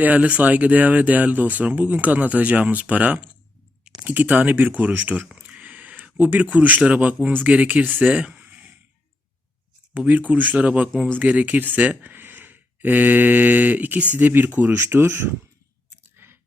Değerli saygıdeğer ve değerli dostlarım, bugün anlatacağımız para iki tane bir kuruştur. Bu bir kuruşlara bakmamız gerekirse, bu bir kuruşlara bakmamız gerekirse, eee, ikisi de bir kuruştur.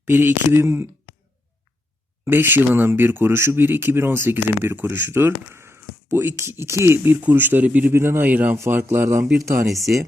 Biri 2005 yılının bir kuruşu, biri 2018'in bir kuruşudur. Bu iki, iki bir kuruşları birbirinden ayıran farklardan bir tanesi,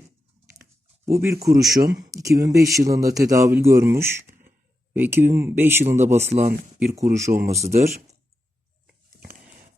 bu bir kuruşun 2005 yılında tedavül görmüş ve 2005 yılında basılan bir kuruş olmasıdır.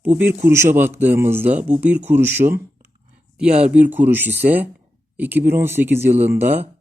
Bu bir kuruşa baktığımızda bu bir kuruşun diğer bir kuruş ise 2018 yılında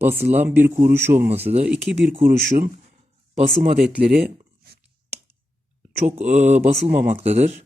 basılan bir kuruş olmasıdır. İki bir kuruşun basım adetleri çok e, basılmamaktadır.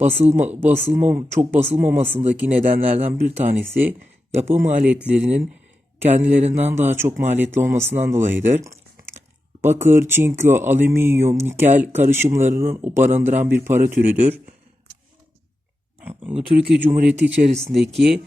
Basılma, basılma, çok basılmamasındaki nedenlerden bir tanesi yapı maliyetlerinin kendilerinden daha çok maliyetli olmasından dolayıdır. Bakır, çinko, alüminyum, nikel karışımlarının barındıran bir para türüdür. Türkiye Cumhuriyeti içerisindeki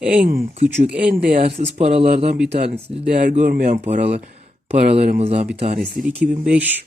en küçük, en değersiz paralardan bir tanesidir. Değer görmeyen paralar paralarımızdan bir tanesidir. 2005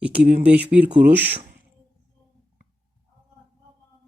2005 bir kuruş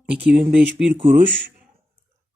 2005 bir kuruş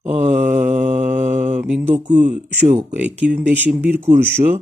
Aa, 19 şu 2005'in bir kuruşu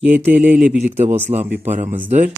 YTL ile birlikte basılan bir paramızdır.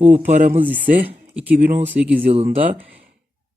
Bu paramız ise 2018 yılında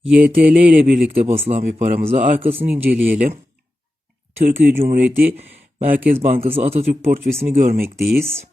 YTL ile birlikte basılan bir paramızdır. Arkasını inceleyelim. Türkiye Cumhuriyeti Merkez Bankası Atatürk portföysünü görmekteyiz.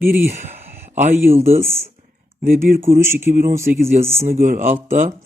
Bir ay yıldız ve bir kuruş 2018 yazısını gör altta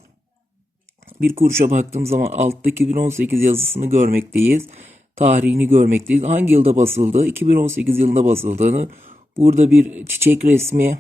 bir kuruşa baktığım zaman altta 2018 yazısını görmekteyiz. Tarihini görmekteyiz. Hangi yılda basıldı? 2018 yılında basıldığını. Burada bir çiçek resmi.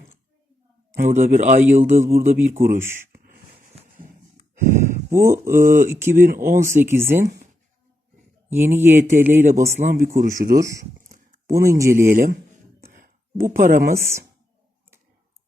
Burada bir ay yıldız. Burada bir kuruş. Bu e, 2018'in yeni YTL ile basılan bir kuruşudur. Bunu inceleyelim. Bu paramız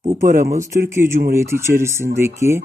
bu paramız Türkiye Cumhuriyeti içerisindeki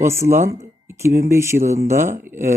basılan 2005 yılında e,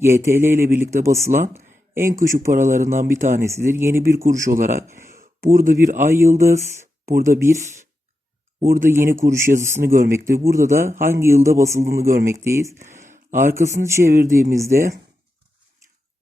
YTL, ile birlikte basılan en küçük paralarından bir tanesidir. Yeni bir kuruş olarak. Burada bir ay yıldız, burada bir, burada yeni kuruş yazısını görmekteyiz. Burada da hangi yılda basıldığını görmekteyiz. Arkasını çevirdiğimizde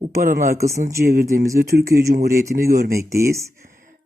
bu paranın arkasını çevirdiğimizde Türkiye Cumhuriyeti'ni görmekteyiz.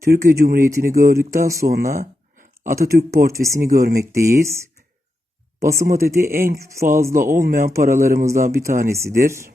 Türkiye Cumhuriyeti'ni gördükten sonra Atatürk portresini görmekteyiz. Basım adeti en fazla olmayan paralarımızdan bir tanesidir.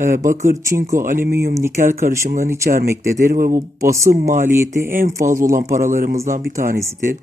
Ee, bakır, çinko, alüminyum, nikel karışımlarını içermektedir ve bu basım maliyeti en fazla olan paralarımızdan bir tanesidir.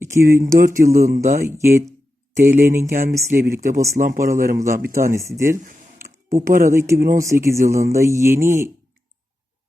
2004 yılında YTL'nin gelmesiyle birlikte basılan paralarımızdan bir tanesidir. Bu para da 2018 yılında yeni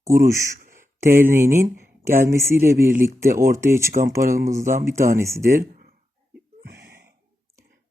kuruş TL'nin gelmesiyle birlikte ortaya çıkan paramızdan bir tanesidir.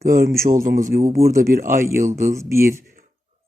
Görmüş olduğumuz gibi burada bir ay yıldız, bir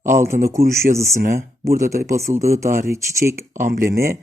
altında kuruş yazısını, burada da basıldığı tarih çiçek amblemi,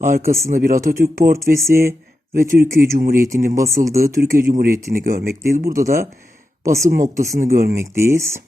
arkasında bir Atatürk portresi ve Türkiye Cumhuriyeti'nin basıldığı Türkiye Cumhuriyeti'ni görmekteyiz. Burada da basım noktasını görmekteyiz.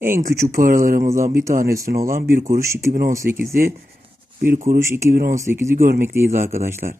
En küçük paralarımızdan bir tanesini olan bir kuruş 2018'i 1 kuruş 2018'i görmekteyiz arkadaşlar.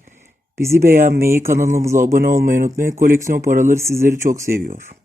Bizi beğenmeyi, kanalımıza abone olmayı unutmayın. Koleksiyon paraları sizleri çok seviyor.